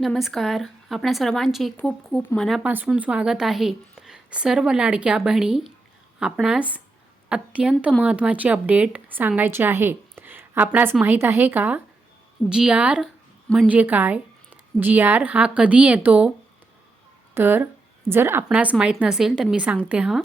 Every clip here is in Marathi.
नमस्कार. आपणा सर्वांचे खूप खूप मनापासून स्वागत आहे. सर्व लाडक्या बहिणी आपणास अत्यंत महत्त्वाचे अपडेट सांगायचे आहे. आपणास माहीत आहे का? जी आर म्हणजे काय? जी आर हा कधी येतो? तर जर आपणास माहीत नसेल तर मी सांगते हां.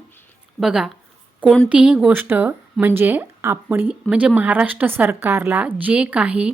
बघा कोणतीही गोष्ट म्हणजे आपण म्हणजे महाराष्ट्र सरकारला जे काही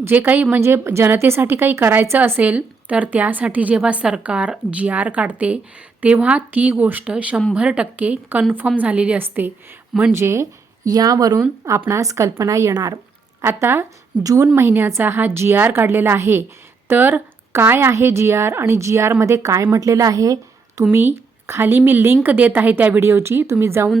जे काही म्हणजे जनतेसाठी काही करायचं असेल तर त्यासाठी जेव्हा सरकार जी आर काढते तेव्हा ती गोष्ट शंभर टक्के कन्फर्म झालेली असते. म्हणजे यावरून आपणास कल्पना येणार. आता जून महिन्याचा हा जी आर काढलेला आहे तर काय आहे जी आर आणि जी आरमध्ये काय म्हटलेलं आहे? तुम्ही खाली मी लिंक देत आहे त्या व्हिडिओची तुम्ही जाऊन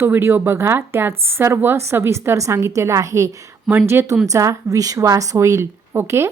तो व्हिडिओ बघा त्यात सर्व सविस्तर सांगितलेलं आहे. म्हणजे तुमचा विश्वास होईल. ओके?